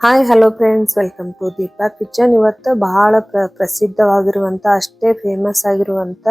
Hi hello friends welcome to Deepa kitchen ಇವತ್ತು ಬಹಳ ಪ್ರ ಪ್ರಸಿದ್ಧವಾಗಿರುವಂಥ ಅಷ್ಟೇ ಫೇಮಸ್ ಆಗಿರುವಂತ,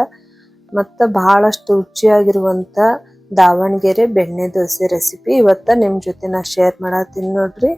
ಮತ್ತು ಬಹಳಷ್ಟು ರುಚಿಯಾಗಿರುವಂತ ದಾವಣಗೆರೆ ಬೆಣ್ಣೆ ದೋಸೆ ರೆಸಿಪಿ ಇವತ್ತ ನಿಮ್ಮ ಜೊತೆ ನಾ ಶೇರ್ ಮಾಡತ್ತೀನಿ ನೋಡ್ರಿ.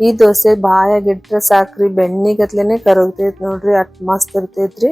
ಈ ದೋಸೆ ಬಾಯಾಗಿಟ್ರೆ ಸಾಕ್ರಿ, ಬೆಣ್ಣಿಗತ್ಲೇನೆ ಕರಗ್ತೈತಿ ನೋಡ್ರಿ ಅಟ್ ಮಸ್ತ್ ಇರ್ತೈತ್ರಿ.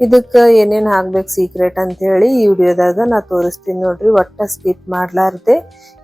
ಇದಕ್ಕೆ ಏನೇನು ಹಾಕ್ಬೇಕು ಸೀಕ್ರೆಟ್ ಅಂತ ಹೇಳಿ ಈ ವಿಡಿಯೋದಾಗ ನಾ ತೋರಿಸ್ತೀನಿ ನೋಡ್ರಿ. ಒಟ್ಟ ಸ್ಕಿಪ್ ಮಾಡ್ಲಾರ್ದೆ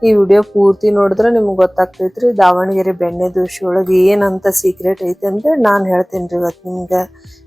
ಈ ವಿಡಿಯೋ ಪೂರ್ತಿ ನೋಡಿದ್ರೆ ನಿಮ್ಗೆ ಗೊತ್ತಾಗ್ತೈತ್ರಿ ದಾವಣಗೆರೆ ಬೆಣ್ಣೆ ದೋಸೆ ಒಳಗೆ ಏನಂತ ಸೀಕ್ರೆಟ್ ಐತೆ ಅಂದ್ರೆ ನಾನು ಹೇಳ್ತೀನಿ ರೀ ಇವತ್ತು ನಿಮ್ಗೆ.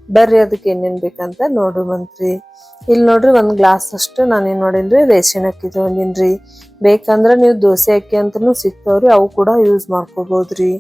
ಬರ್ರಿ ಅದಕ್ಕೆ ಏನೇನು ಬೇಕಂತ ನೋಡುವಂತ್ರಿ ಇಲ್ಲಿ ನೋಡ್ರಿ ಒಂದು ಗ್ಲಾಸ್ ಅಷ್ಟು ನಾನು ಏನು ನೋಡಿಲ್ರಿ ರೇಷನ್ ಅಕ್ಕಿ ತೊಗೊಂಡಿನ್ರಿ ಬೇಕಂದ್ರೆ ನೀವು ದೋಸೆ ಅಕ್ಕಿ ಅಂತೂ ಸಿಗ್ತಾವ್ರಿ, ಅವು ಕೂಡ ಯೂಸ್ ಮಾಡ್ಕೋಬಹುದ್ರಿ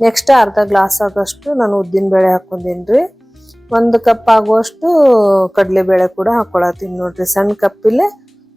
ನೆಕ್ಸ್ಟ್ ಅರ್ಧ ಗ್ಲಾಸ್ ಆಗೋಷ್ಟು ನಾನು ಉದ್ದಿನ ಬೇಳೆ ಹಾಕೊಂಡೇನ್ರಿ ಒಂದು ಕಪ್ ಆಗುವಷ್ಟು ಕಡಲೆಬೇಳೆ ಕೂಡ ಹಾಕೊಳತೀನಿ ನೋಡ್ರಿ. ಸಣ್ಣ ಕಪ್ಪಿಲ್ಲೇ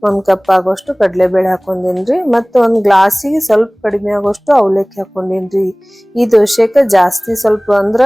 ಒಂದು ಕಪ್ ಆಗೋಷ್ಟು ಕಡಲೆಬೇಳೆ ರೀ ಮತ್ತು ಒಂದು ಗ್ಲಾಸಿಗೆ ಸ್ವಲ್ಪ ಕಡಿಮೆ ಆಗೋಷ್ಟು ಅವಲಕ್ಕಿ ಹಾಕೊಂಡಿನ್ರಿ ಈ ದೋಸೆಗೆ ಜಾಸ್ತಿ ಸ್ವಲ್ಪ ಅಂದ್ರ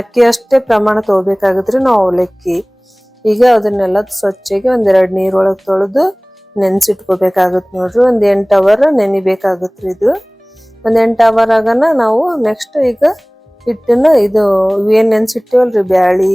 ಅಕ್ಕಿ ಅಷ್ಟೇ ಪ್ರಮಾಣ ತಗೋಬೇಕಾಗತ್ರಿ ನಾವು ಅವಲಕ್ಕಿ. ಈಗ ಅದನ್ನೆಲ್ಲ ಸ್ವಚ್ಛಗೆ ಒಂದೆರಡು ನೀರೊಳಗೆ ತೊಳೆದು ನೆನೆಸಿಟ್ಕೋಬೇಕಾಗತ್ತೆ ನೋಡ್ರಿ. ಒಂದು ಎಂಟು ಅವರ್ ನೆನಿಬೇಕಾಗತ್ರಿ ಇದು. ಒಂದು ಎಂಟು ಅವರ್ ಆಗನ ನಾವು ನೆಕ್ಸ್ಟ್ ಈಗ ಹಿಟ್ಟನ್ನ ಇದು ಏನು ನೆನೆಸಿಟ್ಟಿವಲ್ರಿ ಬ್ಯಾಳಿ,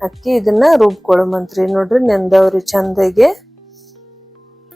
ಅಕ್ಕಿ ಇದನ್ನ ರುಬ್ಕೊಳಮಂತ್ರಿ ನೋಡ್ರಿ ನೆಂದವ್ರಿ ಚಂದಗೆ.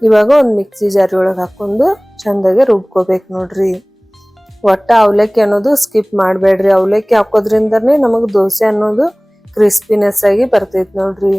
ಇವಾಗ ಒಂದು ಮಿಕ್ಸಿ ಜಾರಿ ಒಳಗೆ ಹಾಕೊಂಡು ಚಂದಾಗೆ ರುಬ್ಕೋಬೇಕು ನೋಡ್ರಿ. ಒಟ್ಟ ಅವಲಕ್ಕಿ ಅನ್ನೋದು ಸ್ಕಿಪ್ ಮಾಡಬೇಡ್ರಿ. ಅವಲಕ್ಕಿ ಹಾಕೋದ್ರಿಂದನೇ ನಮಗೆ ದೋಸೆ ಅನ್ನೋದು ಕ್ರಿಸ್ಪಿನೆಸ್ ಆಗಿ ಬರ್ತೈತಿ ನೋಡ್ರಿ.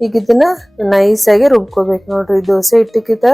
ಈಗ ಇದನ್ನ ನೈಸ್ ಆಗಿ ರುಬ್ಕೋಬೇಕು ನೋಡ್ರಿ. ದೋಸೆ ಹಿಟ್ಟಕ್ಕಿಂತ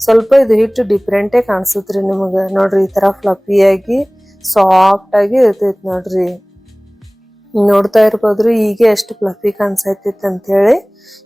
ಸ್ವಲ್ಪ ಇದು ಹಿಟ್ಟು ಡಿಫ್ರೆಂಟೇ ಕಾಣಿಸುತ್ತೆ ನಿಮಗೆ. ನೋಡ್ರಿ ಈ ಥರ ಫ್ಲಫಿ ಆಗಿ ಸಾಫ್ಟ್ ಆಗಿ ಇರ್ತೈತಿ ನೋಡ್ರಿ. ನೋಡ್ತಾ ಇರ್ಬೋದ್ರಿ ಈಗ ಎಷ್ಟು ಫ್ಲಫಿ ಕಾಣಿಸೈತೈತಿ ಅಂತೇಳಿ.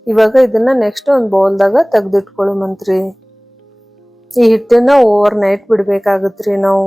ಇವಾಗ ಇದನ್ನ ನೆಕ್ಸ್ಟ್ ಒಂದು ಬೌಲ್ದಾಗ ತೆಗ್ದಿಟ್ಕೊಳ್ಳುಮಂತ್ರಿ ಈ ಹಿಟ್ಟನ್ನ ಓವರ್ ನೈಟ್ ಬಿಡ್ಬೇಕಾಗತ್ರಿ ನಾವು.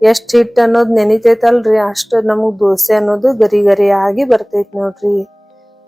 ಎಷ್ಟ್ ಹಿಟ್ ಅನ್ನೋದ್ ನೆನಿತೈತಲ್ರಿ? ಅಷ್ಟ ನಮಗ್ ದೋಸೆ ಅನ್ನೋದು ಗರಿ ಗರಿ ಆಗಿ ಬರ್ತೈತಿ ನೋಡ್ರಿ.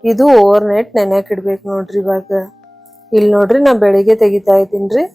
ಇದು ಓವರ್ ನೈಟ್ ನೆನೆಯಕ್ ಇಡ್ಬೇಕು ನೋಡ್ರಿ ಇವಾಗ. ಇಲ್ಲಿ ನೋಡ್ರಿ ನಾ ಬೆಳಿಗ್ಗೆ ತೆಗಿತಾ ಇದ್ದೀನಿ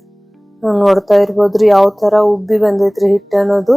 ನೋಡ್ತಾ ಇರ್ಬೋದ್ರಿ ಯಾವ ತರ ಉಬ್ಬಿ ಬಂದೈತ್ರಿ ಹಿಟ್ಟು ಅನ್ನೋದು.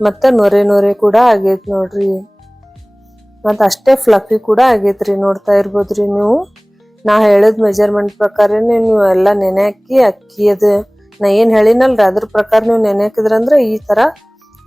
ಮತ್ತ ನೊರೆ ನೊರೆ ಕೂಡ ಆಗೈತ್ ನೋಡ್ರಿ. ಮತ್ತ ಅಷ್ಟೇ ಫ್ಲಫಿ ಕೂಡ ಆಗೈತ್ರಿ ನೋಡ್ತಾ ಇರ್ಬೋದ್ರಿ ನೀವು. ನಾ ಹೇಳದ್ ಮೆಜರ್ಮೆಂಟ್ ಪ್ರಕಾರನೇ ನೀವು ಎಲ್ಲ ನೆನೆ ಹಾಕಿ ಅಕ್ಕಿ ಅದ. ನಾ ಏನ್ ಹೇಳಿನಲ್ರಿ ಅದ್ರ ಪ್ರಕಾರ ನೀವು ನೆನೆ ಹಾಕಿದ್ರಂದ್ರ ಈ ತರ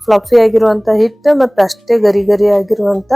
ಫ್ಲಫಿ ಆಗಿರುವಂತ ಹಿಟ್ಟು ಮತ್ತೆ ಅಷ್ಟೇ ಗರಿ ಗರಿ ಆಗಿರುವಂತ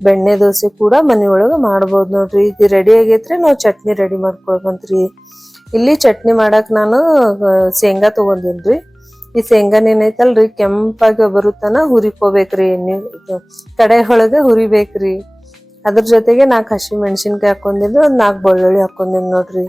ಬೆಣ್ಣೆ ದೋಸೆ ಕೂಡ ಮನೆಯೊಳಗೆ ಮಾಡ್ಬೋದು ನೋಡ್ರಿ. ಇದು ರೆಡಿ ಆಗೈತ್ರಿ, ನಾವು ಚಟ್ನಿ ರೆಡಿ ಮಾಡ್ಕೊಳ್ಬಂತ್ರಿ ಇಲ್ಲಿ ಚಟ್ನಿ ಮಾಡಕ್ ನಾನು ಶೇಂಗಾ ತಗೊಂಡಿನ್ರಿ. ಈ ಶೇಂಗಾನ ಏನೈತಲ್ರಿ, ಕೆಂಪಾಗಿ ಬರುತ್ತನ ಹುರಿಕೋಬೇಕ್ರಿ ಎಣ್ಣೆ ಕಡೆ ಒಳಗೆ ಹುರಿಬೇಕ್ರಿ. ಅದ್ರ ಜೊತೆಗೆ ನಾಲ್ಕು ಹಸಿ ಮೆಣಸಿನ್ಕಾಯಿ ಹಾಕೊಂಡಿನ್ರಿ, ಒಂದ್ ನಾಲ್ಕು ಬೆಳ್ಳುಳ್ಳಿ ಹಾಕೊಂಡಿನಿ ನೋಡ್ರಿ.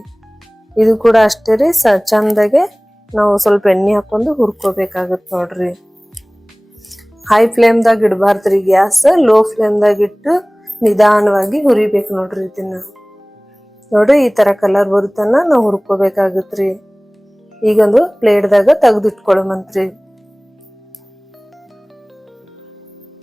ಇದು ಕೂಡ ಅಷ್ಟೇ ರೀ, ಸ, ಚಂದಾಗೆ ನಾವು ಸ್ವಲ್ಪ ಎಣ್ಣೆ ಹಾಕೊಂಡು ಹುರ್ಕೋಬೇಕಾಗತ್ತೆ ನೋಡ್ರಿ. ಹೈ ಫ್ಲೇಮ್ದಾಗ ಇಡಬಾರ್ದ್ರಿ ಗ್ಯಾಸ್ ಲೋ ಫ್ಲೇಮ್ದಾಗ ಇಟ್ಟು ನಿಧಾನವಾಗಿ ಹುರಿಬೇಕು ನೋಡ್ರಿ ಇದನ್ನ. ನೋಡ್ರಿ ಈ ತರ ಕಲರ್ ಬರುತ್ತನ ನಾವು ಹುರ್ಕೋಬೇಕಾಗತ್ರಿ. ಈಗೊಂದು ಪ್ಲೇಟ್ದಾಗ ತೆಗ್ದಿಟ್ಕೊಳಮಂತ್ರಿ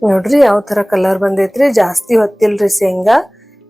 ನೋಡ್ರಿ ಯಾವ ತರ ಕಲರ್ ಬಂದೈತ್ರಿ? ಜಾಸ್ತಿ ಹೊತ್ತಿಲ್ರಿ ಶೇಂಗಾ.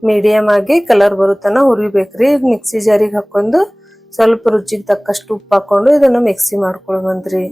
ಮೀಡಿಯಂ ಆಗಿ ಕಲರ್ ಬರುತ್ತನ ಹುರಿಬೇಕ್ರಿ. ಮಿಕ್ಸಿ ಜಾರಿಗೆ ಹಾಕೊಂಡು ಸ್ವಲ್ಪ ರುಚಿಗೆ ತಕ್ಕಷ್ಟು ಉಪ್ಪು ಹಾಕೊಂಡು ಇದನ್ನ ಮಿಕ್ಸಿ ಮಾಡ್ಕೊಳಮಂತ್ರಿ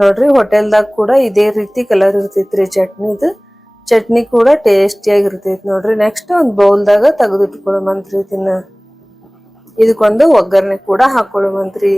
ನೋಡ್ರಿ, ಹೋಟೆಲ್ದಾಗ ಕೂಡ ಇದೇ ರೀತಿ ಕಲರ್ ಇರ್ತೈತ್ರಿ ಚಟ್ನಿದು ಚಟ್ನಿ ಕೂಡ ಟೇಸ್ಟಿಯಾಗಿ ಇರ್ತೈತಿ ನೋಡ್ರಿ. ನೆಕ್ಸ್ಟ್ ಒಂದು ಬೌಲ್ದಾಗ ತೆಗೆದಿಟ್ಕೊಳಮಂತ್ರಿ ಇದನ್ನ. ಇದಕ್ಕೊಂದು ಒಗ್ಗರಣೆ ಕೂಡ ಹಾಕೊಳ್ಳುವಂತ್ರಿ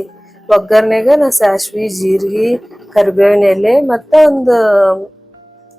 ಒಗ್ಗರಣೆಗ ನಾ ಸಾಸ್ವಿ, ಜೀರಿಗೆ, ಕರಿಬೇವಿನ ಎಲೆ ಮತ್ತು ಒಂದು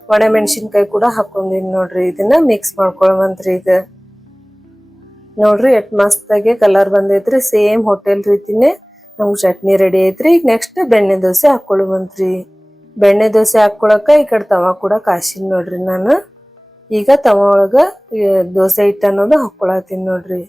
ಒಣ ಮೆಣಸಿನ್ಕಾಯಿ ಕೂಡ ಹಾಕೊಂಡಿನಿ ನೋಡ್ರಿ. ಇದನ್ನ ಮಿಕ್ಸ್ ಮಾಡ್ಕೊಳ್ಳುವಂತ್ರಿ ಇದು ನೋಡ್ರಿ ಎಟ್ ಮಸ್ತಾಗೆ ಕಲರ್ ಬಂದೈತ್ರಿ. ಸೇಮ್ ಹೋಟೆಲ್ ರೀತಿನೇ ನಮ್ಗ್ ಚಟ್ನಿ ರೆಡಿ ಐತ್ರಿ. ಈಗ ನೆಕ್ಸ್ಟ್ ಬೆಣ್ಣೆ ದೋಸೆ ಹಾಕೊಳ್ಳುವಂತ್ರಿ. ಬೆಣ್ಣೆ ದೋಸೆ ಹಾಕೊಳಕ ಈ ಕಡೆ ತವ ಕೂಡ ಕಾಶಿನ ನೋಡ್ರಿ ನಾನು. ಈಗ ತವ ಒಳಗ ದೋಸೆ ಹಿಟ್ಟು ಅನ್ನೋದು ಹಾಕೊಳತೀನಿ ನೋಡ್ರಿ.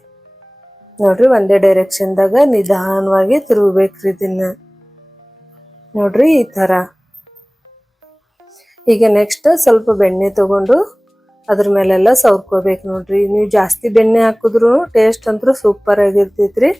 ನೋಡ್ರಿ ಒಂದೇ ಡೈರೆಕ್ಷನ್ದಾಗ ನಿಧಾನವಾಗಿ ತಿರುಗಬೇಕ್ರಿ ಇದನ್ನ. ನೋಡ್ರಿ ಈ ತರ ಈಗ ನೆಕ್ಸ್ಟ್ ಸ್ವಲ್ಪ ಬೆಣ್ಣೆ ತಗೊಂಡು ಅದ್ರ ಮೇಲೆಲ್ಲ ಸವ್ರ್ಕೋಬೇಕು ನೋಡ್ರಿ. ನೀವು ಜಾಸ್ತಿ ಬೆಣ್ಣೆ ಹಾಕಿದ್ರು ಟೇಸ್ಟ್ ಅಂತೂ ಸೂಪರ್ ಆಗಿರ್ತೈತ್ರಿ.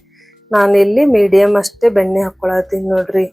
ನಾನು ಇಲ್ಲಿ ಮೀಡಿಯಂ ಅಷ್ಟೇ ಬೆಣ್ಣೆ ಹಾಕ್ಕೊಳತ್ತೀನಿ ನೋಡ್ರಿ.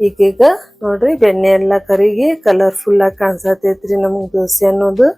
ಈಗೀಗ ನೋಡ್ರಿ ಬೆಣ್ಣೆ ಎಲ್ಲ ಕರಿಗಿ ಕಲರ್ಫುಲ್ ಆಗಿ ಕಾಣಿಸತೈತ್ರಿ ನಮ್ಗೆ ದೋಸೆ ಅನ್ನೋದು.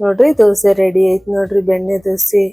ನೋಡ್ರಿ ದೋಸೆ ರೆಡಿ ಆಯ್ತು ನೋಡ್ರಿ ಬೆಣ್ಣೆ ದೋಸೆ.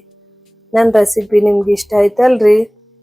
ನನ್ನ ರೆಸಿಪಿ ನಿಮ್ಗೆ ಇಷ್ಟ ಆಯ್ತಲ್ರಿ?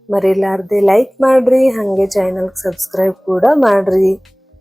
ಮರಿಲಾರ್ದೆ ಲೈಕ್ ಮಾಡ್ರಿ, ಹಾಗೆ ಚಾನಲ್ಗೆ ಸಬ್ಸ್ಕ್ರೈಬ್ ಕೂಡ ಮಾಡ್ರಿ.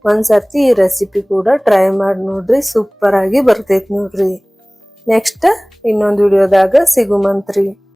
ಒಂದ್ಸರ್ತಿ ಈ ರೆಸಿಪಿ ಕೂಡ ಟ್ರೈ ಮಾಡಿ ನೋಡ್ರಿ ಆಗಿ ಬರ್ತೈತಿ ನೋಡ್ರಿ. ನೆಕ್ಸ್ಟ್ ಇನ್ನೊಂದು ವಿಡಿಯೋದಾಗ ಸಿಗುಮಂತ್ರಿ.